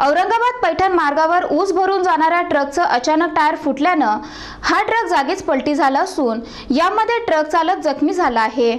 औरंगाबाद पैठण मार्गावर ऊस भरून जाणाऱ्या ट्रकचं अचानक टायर फुटल्यानं हा ट्रक जागीच पलटी झाला असून यामध्ये ट्रक चालक जखमी झाला आहे.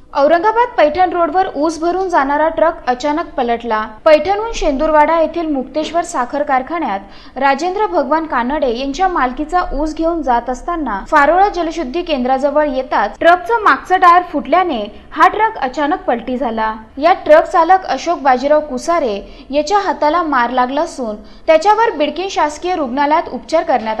औरंगाबाद पैठण रोडवर ऊस भरून जाणारा ट्रक अचानक पलटला. पैठणहून शेंदूरवाडा येथील मुक्तेश्वर साखर कारखान्यात राजेंद्र भगवान कानडे यांच्या मालकीचा ऊस घेऊन जात असताना फारोळा जलशुद्धी केंद्राजवळ येताच ट्रकचं मागचं टायर फुटल्याने हा ट्रक अचानक पलटी झाला. या ट्रक चालक अशोक बाजीराव कुसारे याच्या हाताला मार लागला असून त्याच्यावर बिडकीन शासकीय रुग्णालयात उपचार करण्यात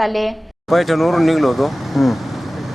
आले. पैठणवरून निघलो होतो.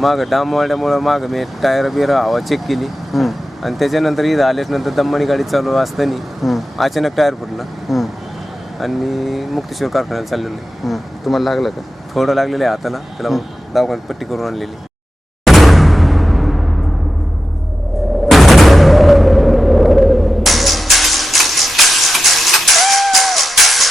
मागं डाम वाढल्यामुळं मागं मी टायर बिर हवा चेक केली. आणि त्याच्यानंतर इथं आल्याच्यानंतर दम्मानी गाडी चालू असताना अचानक टायर फुटलं. आणि मी मुक्तेश्वर कारखान्याला चाललेलो. आहे तुम्हाला लागलं का? थोडं लागलेलं आहे हाताला. त्याला दवाखान्यात पट्टी करून आणलेली.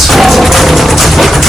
Thank